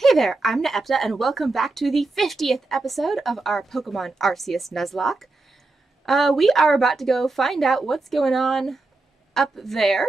Hey there, I'm Naepta, and welcome back to the 50th episode of our Pokemon Arceus Nuzlocke. Uh, we are about to go find out what's going on up there.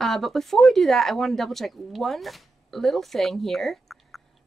Uh, but before we do that, I want to double check one little thing here.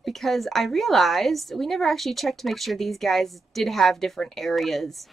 Because I realized we never actually checked to make sure these guys did have different areas.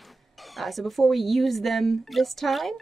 Uh, so before we use them this time,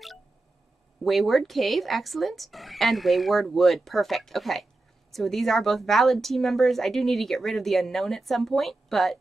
Wayward Cave, excellent, and Wayward Wood, perfect. Okay, so these are both valid team members. I do need to get rid of the unknown at some point, but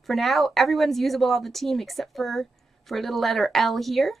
for now, everyone's usable on the team except for, for a little letter L here.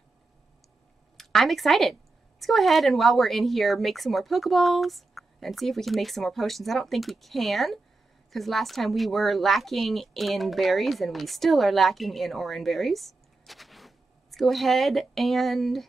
I'm excited. Let's go ahead and while we're in here, make some more Pokeballs and see if we can make some more potions. I don't think we can because last time we were lacking in berries and we still are lacking in Oran berries. Let's go ahead and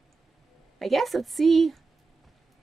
I guess let's see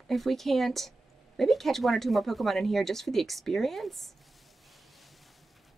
if we can't maybe catch one or two more Pokemon in here just for the experience.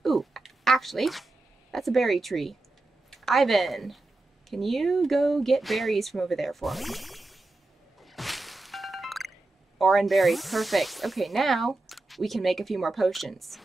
Ooh, actually, that's a berry tree. Ivan, can you go get berries from over there for me? Oran berries, perfect. Okay, now we can make a few more potions.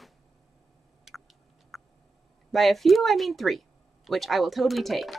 By a few, I mean three, which I will totally take.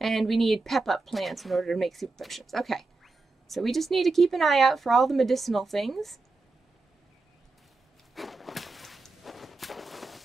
And we need pep-up plants in order to make super potions. Okay, so we just need to keep an eye out for all the medicinal things.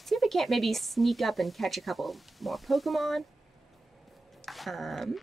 See if we can't maybe sneak up and catch a couple more Pokemon. Um,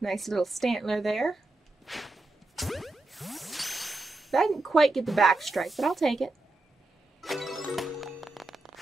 nice little Stantler there. I didn't quite get the back strike, but I'll take it.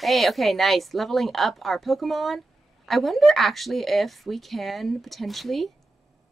Hey, okay, nice. Leveling up our Pokemon. I wonder actually if we can potentially...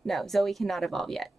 No, Zoe cannot evolve yet.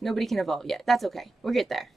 Nobody can evolve yet. That's okay. We'll get there.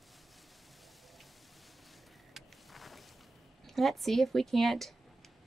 Let's see if we can't...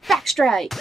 Backstrike!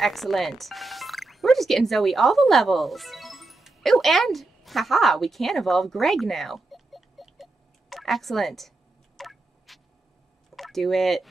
Excellent. We're just getting Zoe all the levels. Oh, and Haha, we can evolve Greg now. Excellent. Do it.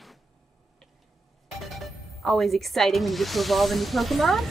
Always exciting when you get to evolve a new Pokemon.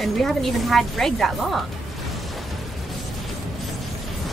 And we haven't even had Greg that long.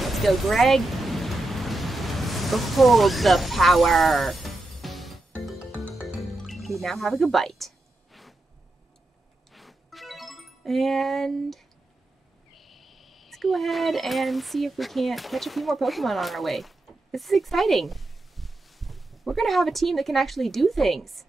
Let's go, Greg. Behold the power. We now have a good bite. And let's go ahead and see if we can't catch a few more Pokemon on our way. This is exciting. We're going to have a team that can actually do things.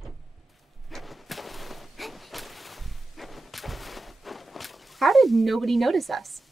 How did nobody notice us?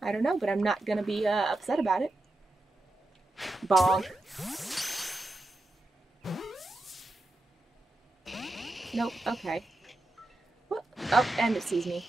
I don't know, but I'm not to be uh, upset about it. Bonk. Nope, okay. Oh, and it sees me.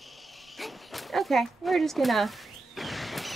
Okay, we're just gonna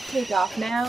take off now.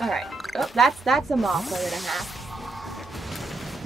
Alright. Oh, that's that's a Mothim and a half.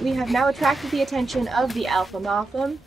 We have now attracted the attention of the Alpha Mothim,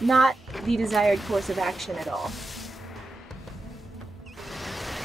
not the desired course of action at all.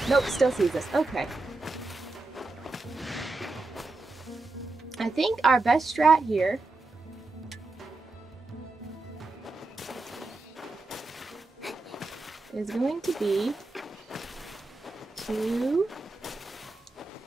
Nope, still sees us. Okay. I think our best strat here is going to be to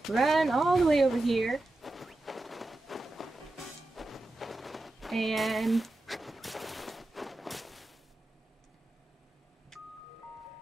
run all the way over here and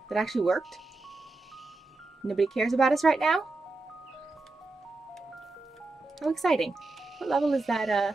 that actually worked. Nobody cares about us right now. How exciting. What level is that, uh,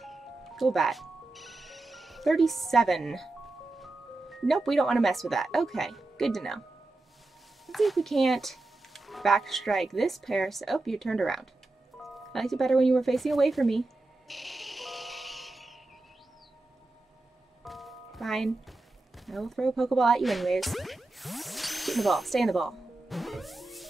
Golbat? 37. Nope, we don't want to mess with that. Okay. Good to know. Let's see if we can't backstrike this pair. So, oh, you turned around. I liked it better when you were facing away from me. Fine. I will throw a Pokeball at you anyways. In the ball. Stay in the ball.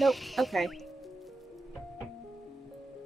Nope. Okay.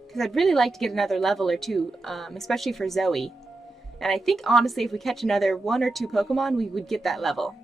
Because I'd really like to get another level or two, um, especially for Zoe. And I think, honestly, if we catch another one or two Pokemon, we would get that level.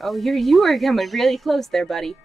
Oh, you're, you are coming really close there, buddy.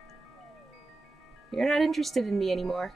You're not interested in me anymore.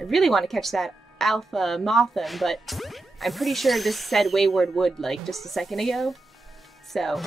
I really want to catch that Alpha Mothim, but I'm pretty sure this said Wayward Wood, like, just a second ago. So,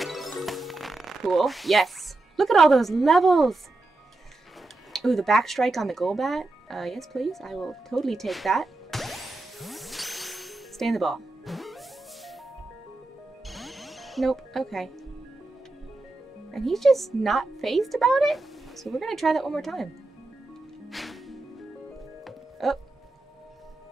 cool. Yes! Look at all those levels! Ooh, the backstrike on the Golbat? Uh, yes, please. I will totally take that. Stay in the ball. Nope. Okay. And he's just not phased about it? So we're gonna try that one more time.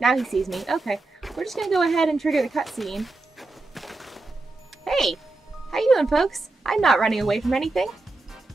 Now he sees me. Okay. We're just gonna go ahead and trigger the cutscene. Hey! How you doing, folks? I'm not running away from anything.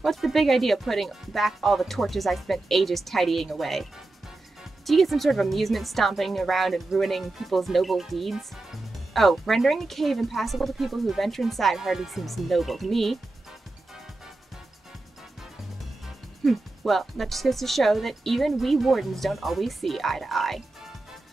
What's the big idea of putting back all the torches I spent ages tidying away? Do you get some sort of amusement stomping around and ruining people's noble deeds? Oh, rendering a cave impassable to people who venture inside hardly seems noble to me. Hmm, well, that just goes to show that even we wardens don't always see eye to eye.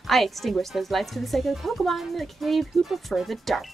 I extinguish those lights for the sake of the Pokemon in the cave who prefer the dark.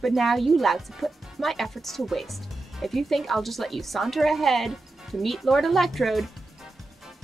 But now you louts have put my efforts to waste. If you think I'll just let you saunter ahead to meet Lord Electrode,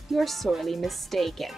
you're sorely mistaken.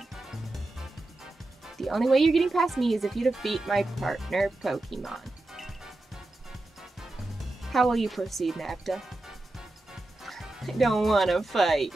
The only way you're getting past me is if you defeat my partner Pokemon. How will you proceed, Naepta? I don't want to fight.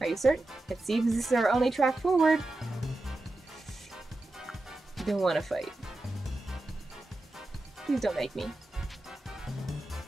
Are you certain? It seems this is our only track forward. Don't want to fight. Please don't make me.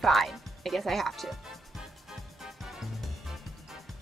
Fine. I guess I have to.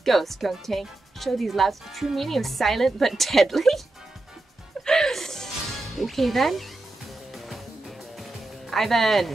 Go, Skuntank. show these louts the true meaning of silent but deadly? okay then. Ivan.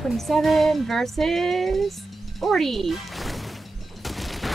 27 versus 40.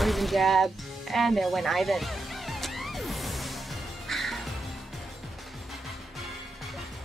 Poison jab. And there went Ivan.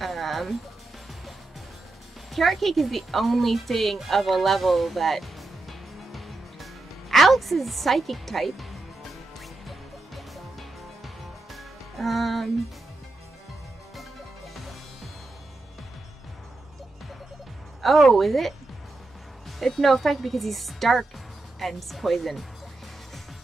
Um, Carrot Cake is the only thing of a level that Alex is psychic type. Um. Oh, is it? It's no effect because he's dark and poison.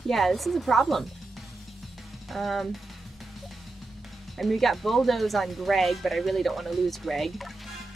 Yeah, this is a problem. Um, and we got Bulldoze on Greg, but I really don't want to lose Greg.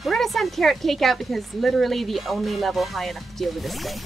We're gonna send Carrot Cake out because literally the only level high enough to deal with this thing.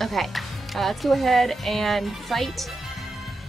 Okay, uh, let's go ahead and fight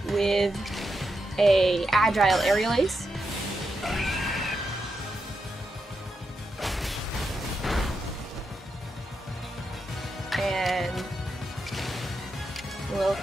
with a agile aerial ace.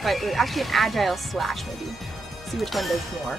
Fight actually an agile slash maybe. See which one does more.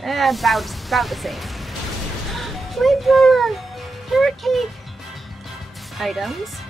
Eh, about, about the same. Flamethrower! Carrot cake! Items.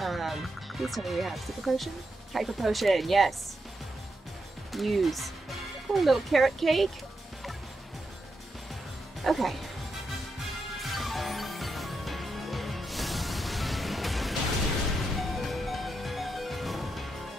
Um, please tell me we have super potion. Hyper potion, yes. Use. Poor little carrot cake. Okay.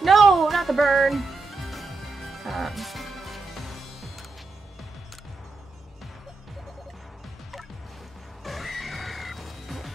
No, not the burn. Um,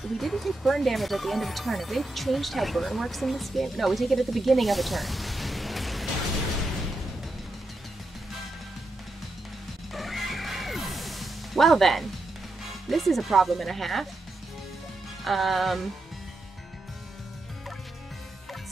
we didn't take burn damage at the end of a turn. Have they changed how burn works in this game? No, we take it at the beginning of a turn. Well then, this is a problem and a half. Um,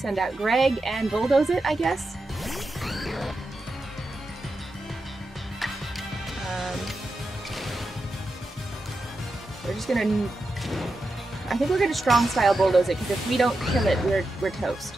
send out Greg and bulldoze it, I guess. Um, we're just gonna I think we're gonna strong style bulldoze it, because if we don't kill it, we're we're toast.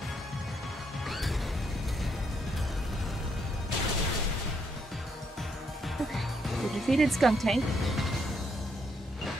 Okay. We defeated Skuntank.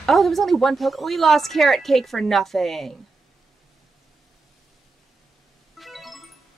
Oh, there was only one poke. We lost Carrot Cake for nothing.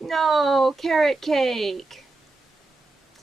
No, Carrot Cake.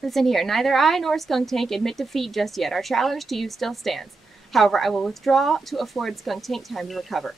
Listen here, neither I nor Skuntank admit defeat just yet. Our challenge to you still stands. However, I will withdraw to afford Skuntank time to recover.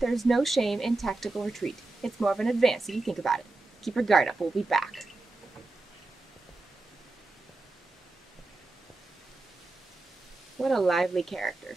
There's no shame in tactical retreat. It's more of an advance if you think about it. Keep your guard up. We'll be back. What a lively character.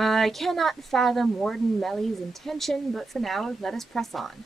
I cannot fathom Warden Melli's intention, but for now, let us press on.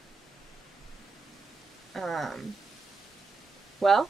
Um, well,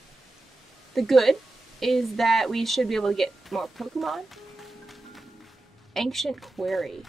the good is that we should be able to get more Pokemon. Ancient Quarry.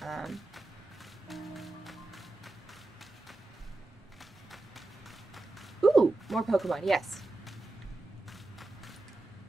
Um, ooh, more Pokemon, yes.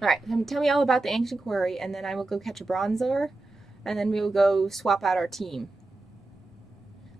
Alright, tell me all about the Ancient quarry, and then I will go catch a Bronzor, and then we will go swap out our team.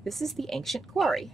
This is the Ancient Quarry.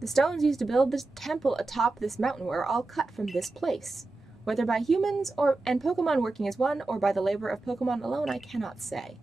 The stones used to build this temple atop this mountain were all cut from this place. Whether by humans or and Pokemon working as one, or by the labor of Pokemon alone, I cannot say.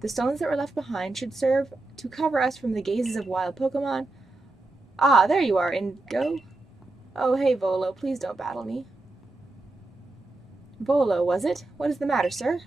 The stones that were left behind should serve to cover us from the gazes of wild Pokemon. Ah, there you are, Ingo. Oh, hey, Volo, please don't battle me. Volo, was it? What is the matter, sir?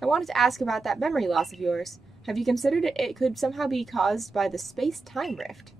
I wanted to ask about that memory loss of yours. Have you considered it, could somehow be caused by the space-time rift?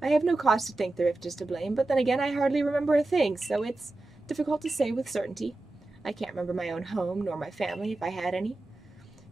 I have no cause to think the rift is to blame, but then again I hardly remember a thing, so it's difficult to say with certainty. I can't remember my own home, nor my family, if I had any.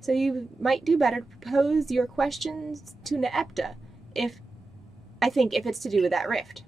So you might do better to propose your questions to Naepta, if I think if it's to do with that rift.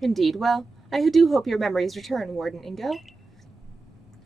Indeed, well, I do hope your memories return, Warden Ingo.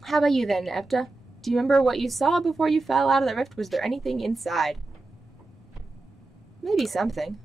How about you then, Naepta? Do you remember what you saw before you fell out of the rift? Was there anything inside? Maybe something.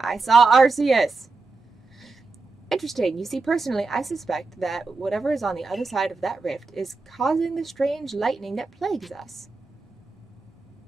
I saw Arceus. Interesting. You see, personally, I suspect that whatever is on the other side of that rift is causing the strange lightning that plagues us.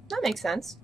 That makes sense.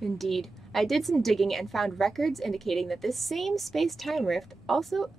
Indeed. I did some digging and found records indicating that this same space-time rift also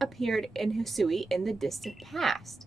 appeared in Hisui in the distant past.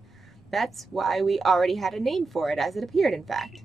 That's why we already had a name for it, as it appeared, in fact.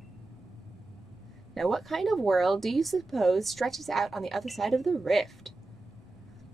Now, what kind of world do you suppose stretches out on the other side of the rift?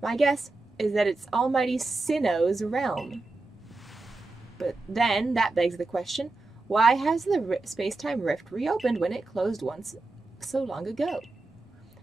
My guess is that it's Almighty Sinnoh's realm. But then, that begs the question, why has the space-time rift reopened when it closed once so long ago?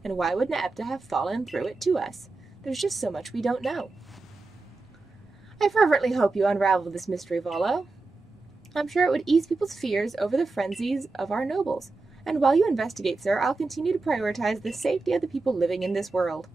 And why would Naepta have fallen through it to us? There's just so much we don't know. I fervently hope you unravel this mystery, Volo. I'm sure it would ease people's fears over the frenzies of our nobles. And while you investigate, sir, I'll continue to prioritize the safety of the people living in this world.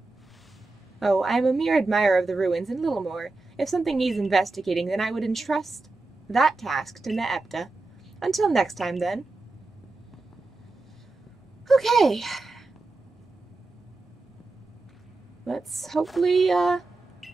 Oh, I am a mere admirer of the ruins and little more. If something needs investigating, then I would entrust that task to Naepta. Until next time, then. Okay. Let's hopefully uh,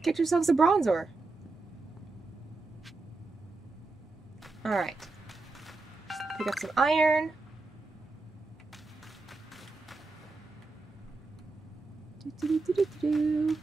get yourselves a Bronzor. Alright. Pick up some iron. Do, do, do,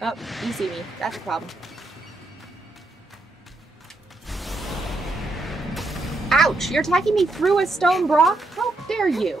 oh, you see me. That's a problem. Ouch! You're attacking me through a stone block? How dare you!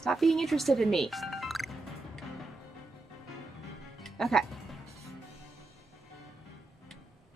Stop being interested in me. Okay.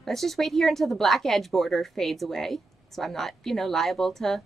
Let's just wait here until the black edge border fades away. So I'm not, you know, liable to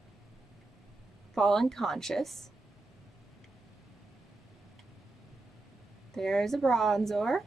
fall unconscious. There's a Bronzor.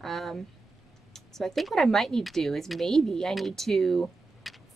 Um, so I think what I might need to do is maybe I need to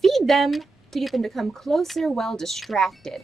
feed them to get them to come closer while distracted.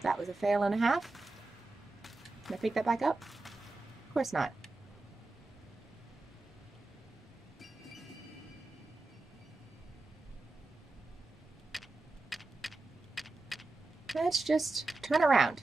That was a fail and a half. Can I pick that back up? Of course not. Let's just turn around.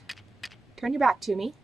Turn your back to me.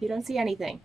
You don't see anything.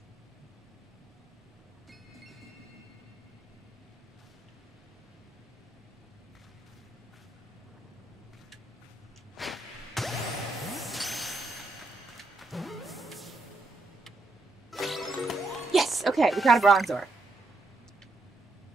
We caught a Bronzor.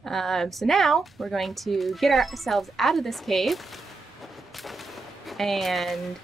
Um, so now we're going to get ourselves out of this cave. And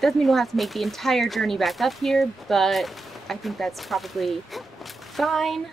doesn't mean we'll have to make the entire journey back up here, but I think that's probably fine.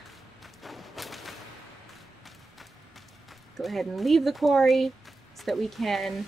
Go ahead and leave the quarry so that we can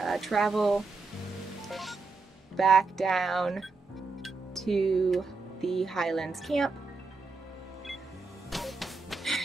uh, travel back down to the Highlands camp.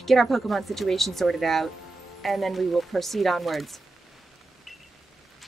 Get our Pokemon situation sorted out, and then we will proceed onwards.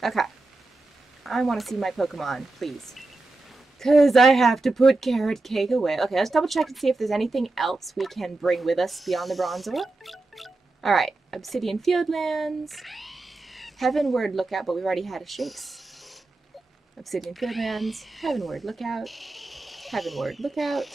Okay. I want to see my Pokemon, please. Because I have to put Carrot Cake away. Okay, let's double check and see if there's anything else we can bring with us beyond the Bronzor. Alright, Obsidian Fieldlands. Heavenward Lookout, but we've already had a Shinx. Obsidian Fieldlands. Heavenward Lookout. Heavenward Lookout.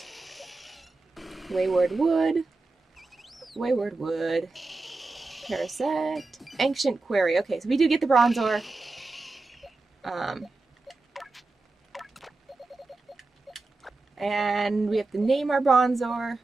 Wayward Wood. Wayward Wood. Parasect. Ancient Quarry. Okay, so we do get the Bronzor. Um, and we have to name our Bronzor.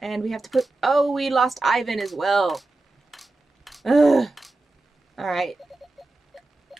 And we have to put... Oh, we lost Ivan as well. Ugh. Alright.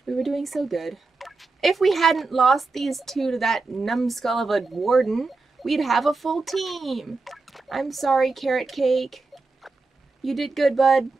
We were doing so good. If we hadn't lost these two to that numbskull of a warden, we'd have a full team. I'm sorry, Carrot Cake. You did good, bud.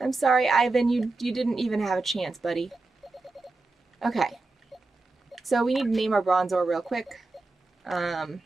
I'm sorry, Ivan. You, you didn't even have a chance, buddy. Okay. So we need to name our Bronzor real quick. Um,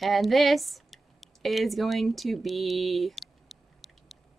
and this is going to be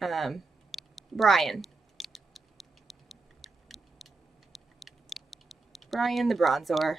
um, Brian. Brian the Bronzor.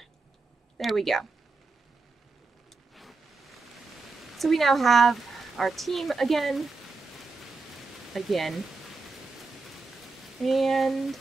There we go. So we now have our team again. Again. And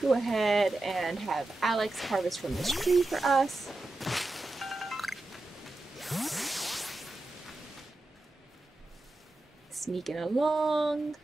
go ahead and have Alex harvest from this tree for us. Sneaking along.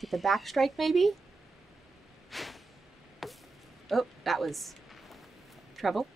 Get the back strike maybe? Oh, that was trouble.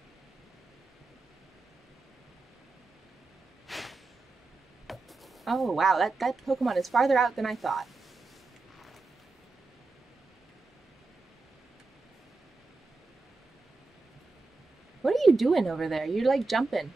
Oh, wow, that, that Pokemon is farther out than I thought. What are you doing over there? You're like jumping.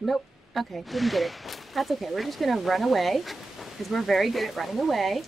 Nope. Okay, didn't get it. That's okay. We're just going to run away because we're very good at running away.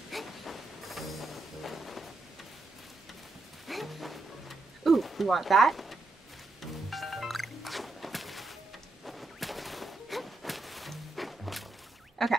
Ooh, we want that. Okay.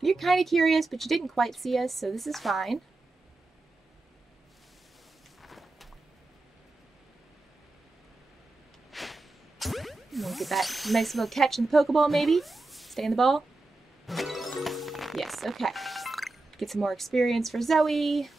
You're kind of curious, but you didn't quite see us, so this is fine. We'll get that nice little catch in the Pokeball, maybe? Stay in the ball? Yes, okay. Get some more experience for Zoe.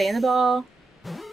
Stay in the ball.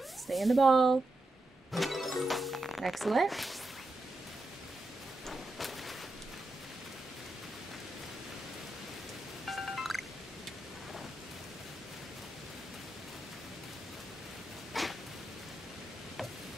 Stay in the ball. Excellent.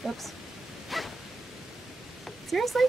Oops. Seriously?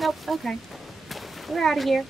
Nope, okay. We're out of here.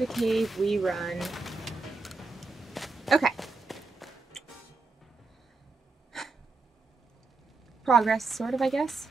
The cave we run. Okay. Progress, sort of, I guess.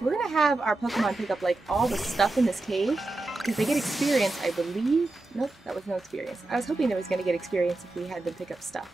We're gonna have our Pokemon pick up, like, all the stuff in this cave. Because they get experience, I believe. Nope, that was no experience. I was hoping there was gonna get experience if we had them pick up stuff.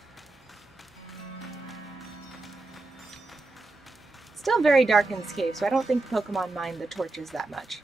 Still very dark in this cave, so I don't think Pokemon mind the torches that much.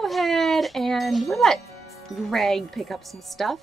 Go ahead and we'll let Greg pick up some stuff.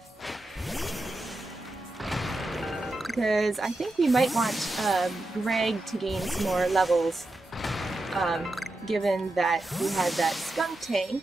Because I think we might want um, Greg to gain some more levels, um, given that we had that skuntank,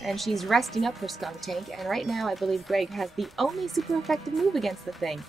and she's resting up her skuntank, and right now I believe Greg has the only super effective move against the thing.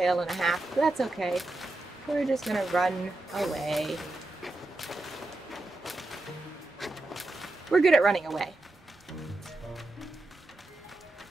Fail and a half, but that's okay. We're just gonna run away. We're good at running away.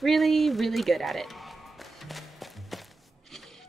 Really, really good at it.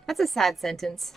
That's a sad sentence.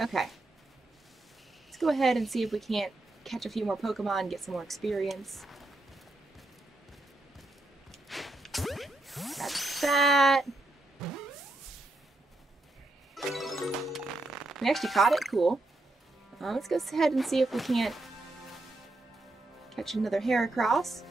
Okay Let's go ahead and see if we can't catch a few more Pokemon, get some more experience. That. We actually caught it, cool. Uh, let's go ahead and see if we can't catch another Heracross.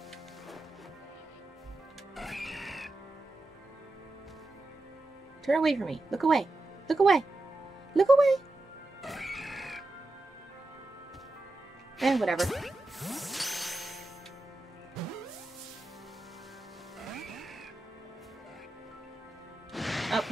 Turn away from me. Look away. Look away. Look away. Eh, whatever.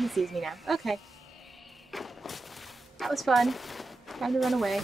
He sees me now. Okay. That was fun. Time to run away.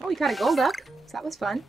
Oh, we caught a Golduck, so that was fun.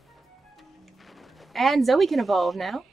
And Zoe can evolve now.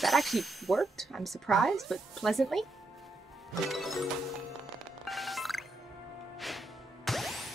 That actually worked. I'm surprised, but pleasantly.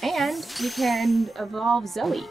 And you can evolve Zoe.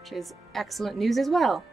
Which is excellent news as well.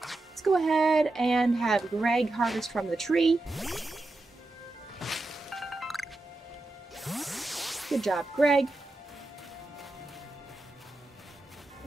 Let's go ahead and have Greg harvest from the tree. Good job, Greg.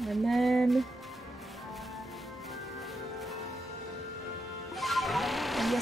And then...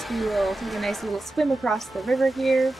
Guess we will take a nice little swim across the river here.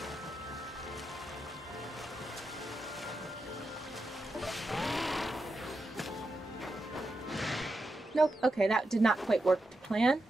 Nope, okay, that did not quite work to plan.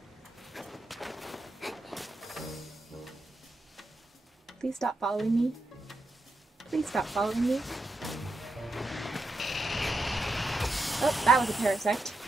Please stop following me. Please stop following me. Oh, that was a parasect.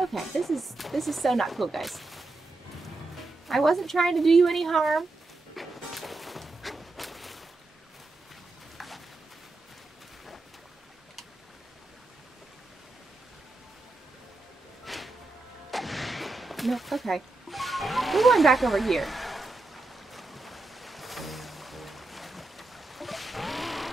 Okay, this is this is so not cool, guys. I wasn't trying to do you any harm. No, okay. We're going back over here.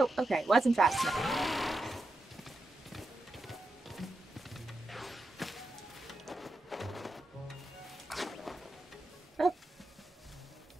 Nope, okay, wasn't fast enough. Oh.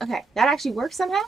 Okay, that actually works somehow?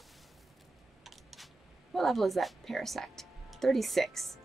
What level is that Parasect? 36.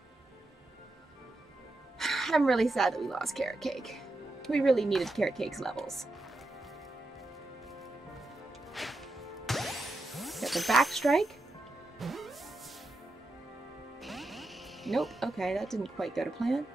I'm really sad that we lost Carrot Cake. We really needed Carrot Cake's levels. Got the back strike. Nope, okay, that didn't quite go to plan.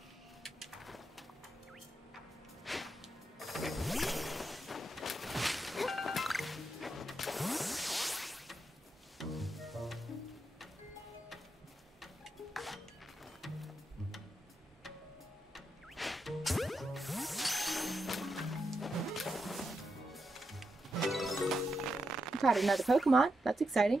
Caught another Pokemon. That's exciting.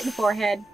Right in the forehead.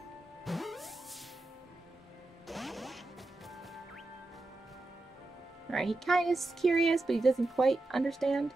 Alright, he kind of is curious, but he doesn't quite understand.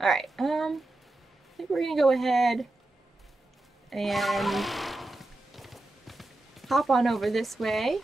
Alright, um, I think we're gonna go ahead and hop on over this way.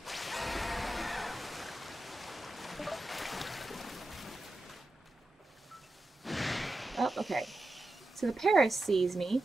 Oh, okay. So the Paras sees me.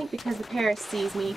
Think because the Paras sees me,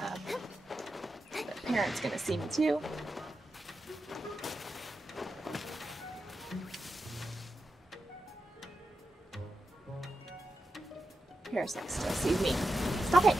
uh, the parent's gonna see me too. Parasect still sees me. Stop it!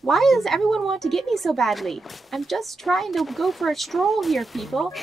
Why does everyone want to get me so badly? I'm just trying to go for a stroll here, people.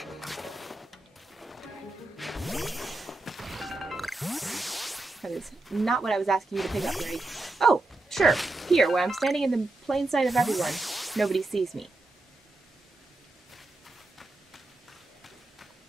Not what I was asking you to pick up, Greg. Oh, sure. Here, where I'm standing in the plain sight of everyone. Nobody sees me.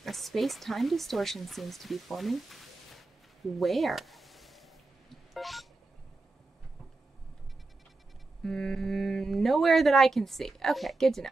A space-time distortion seems to be forming. Where? Mm, nowhere that I can see. Okay, good to know.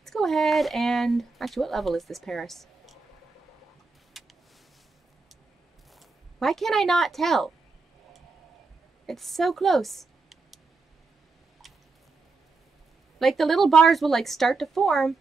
Let's go ahead and... Actually, what level is this Paras? Why can't I not tell? It's so close. Like, the little bars will, like, start to form.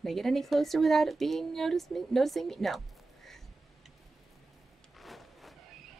Can I get any closer without it being notice me, noticing me? No.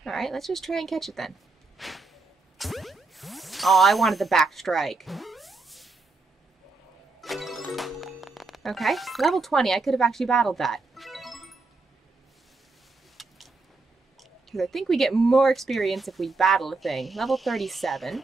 Alright, let's just try and catch it then. Oh, I wanted the back strike. Okay, level 20. I could have actually battled that. Because I think we get more experience if we battle a thing. Level 37.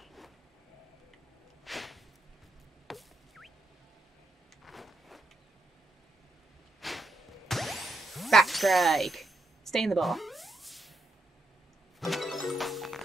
Back strike. Stay in the ball.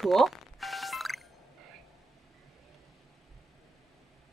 Cool.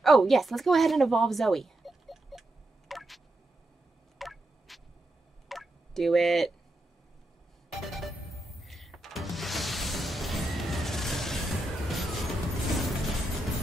Oh, yes, let's go ahead and evolve Zoe. Do it.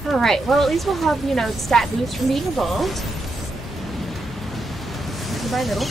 Alright, well at least we'll have, you know, the stat boost from being evolved. Little by little.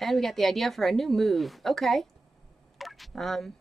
And we got the idea for a new move. Okay. Um,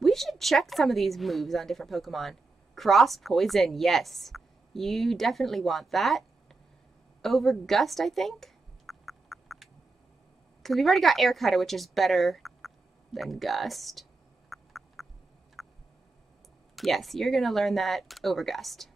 we should check some of these moves on different Pokemon. Cross Poison, yes. You definitely want that. Over Gust, I think? Because we've already got Air Cutter, which is better than Gust. Yes, you're going to learn that over Gust.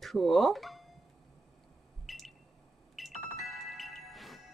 Cool.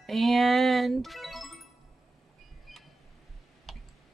And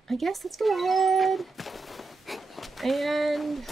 I guess let's go ahead and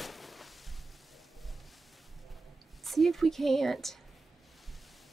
see if we can't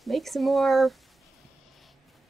make some more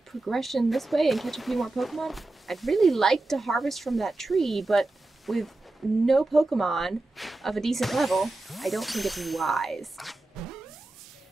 progression this way and catch a few more Pokemon. I'd really like to harvest from that tree, but with no Pokemon of a decent level, I don't think it's wise.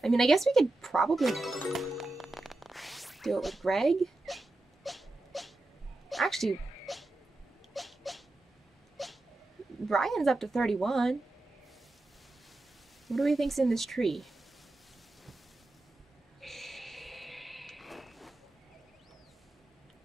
I mean, I guess we could probably do it with Greg. Actually, Brian's up to 31. What do we think's in this tree?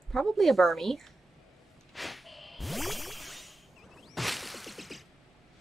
Probably a Burmy.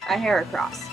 A Heracross.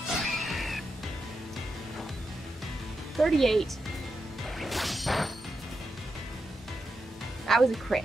38. That was a crit.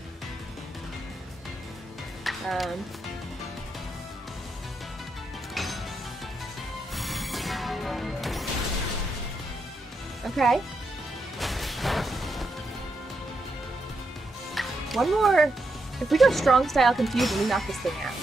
Um, okay. One more. If we go strong style confusion, we knock this thing out.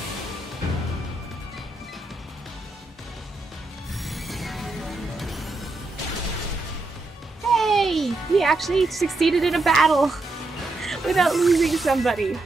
Hey! We actually succeeded in a battle without losing somebody.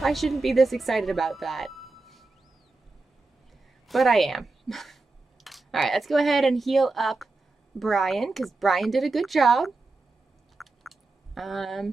I shouldn't be this excited about that. But I am. Alright, let's go ahead and heal up Brian, because Brian did a good job. Um,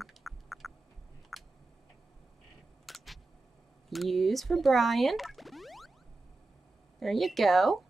Use for Brian. There you go.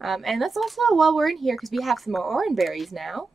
Um, and let's also, while we're in here, because we have some more orange berries now,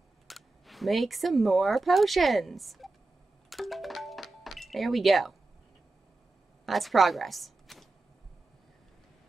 make some more potions. There we go. That's progress.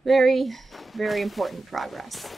Very, very important progress.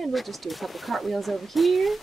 And we'll just do a couple cartwheels over here.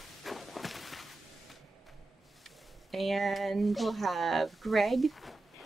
And we'll have Greg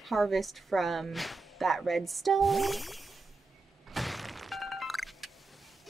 harvest from that red stone.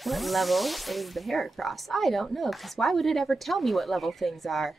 What level is the Heracross? I don't know, because why would it ever tell me what level things are?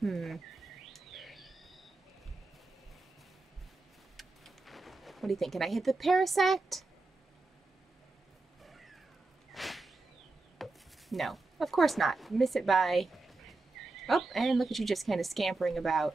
Hmm. What do you think? Can I hit the Parasect? No, of course not. Miss it by... Oh, and look at you just kind of scampering about.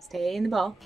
Stay in the ball.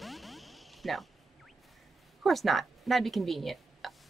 No. Of course not. That'd be convenient.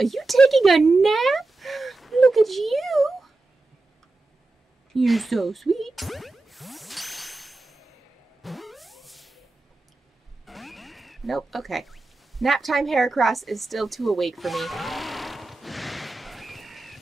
Are you taking a nap? Look at you. You're so sweet. Nope, okay. Nap time Heracross is still too awake for me.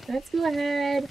Let's go ahead.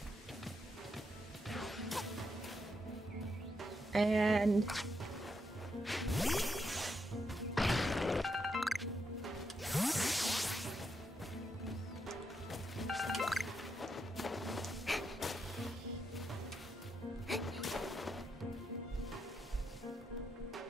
And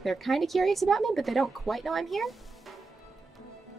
They're kind of curious about me, but they don't quite know I'm here.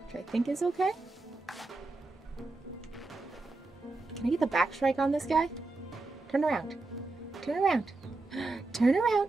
Which I think is okay. Can I get the back strike on this guy? Turn around. Turn around. Turn around.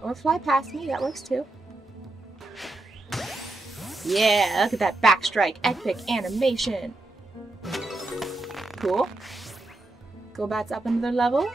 Or fly past me, that works too. Yeah, look at that back strike. Epic animation. Cool. Golbat's up another level.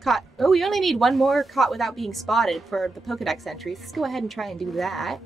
Caught. Oh, we only need one more caught without being spotted for the Pokedex entries. Let's go ahead and try and do that.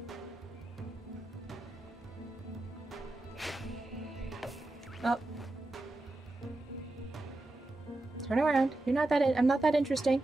Turn around. You're not that. I'm not that interesting.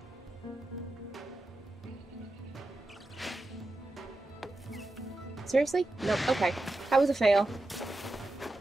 Seriously? Nope. Okay. That was a fail.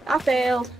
I failed.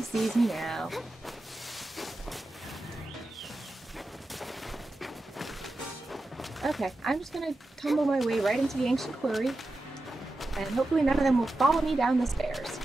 Sees me now. Okay, I'm just gonna tumble my way right into the ancient quarry, and hopefully none of them will follow me down the stairs.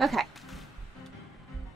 Okay.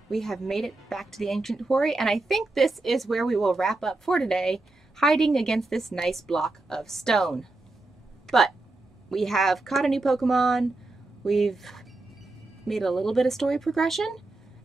We have made it back to the ancient quarry, and I think this is where we will wrap up for today, hiding against this nice block of stone. But we have caught a new Pokemon, we've made a little bit of story progression.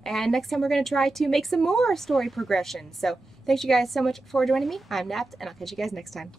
And next time we're going to try to make some more story progression. So thanks you guys so much for joining me. I'm Naepta, and I'll catch you guys next time.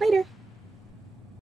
Later!